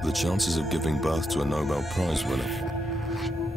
The chances of giving birth to a Nobel Prize winner,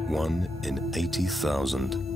one in 80,000.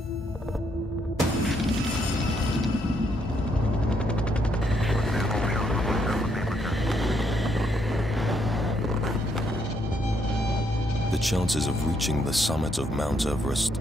The chances of reaching the summit of Mount Everest?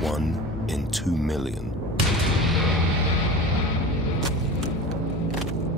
One in two million.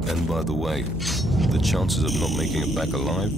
And by the way, the chances of not making it back alive?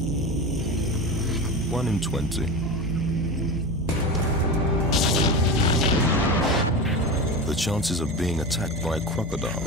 One in 20. The chances of being attacked by a crocodile?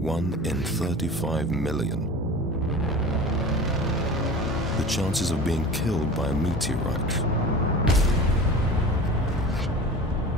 One in 35 million. The chances of being killed by a meteorite?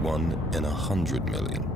One in a hundred million.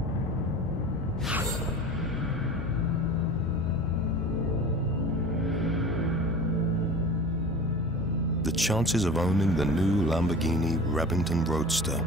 The chances of owning the new Lamborghini Reventon Roadster.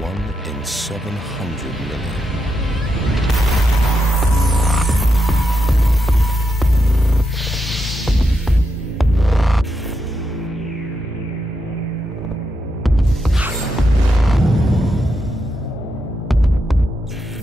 One in 700 million.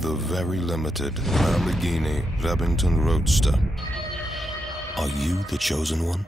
The very limited Lamborghini Reventon Roadster. Are you the chosen one?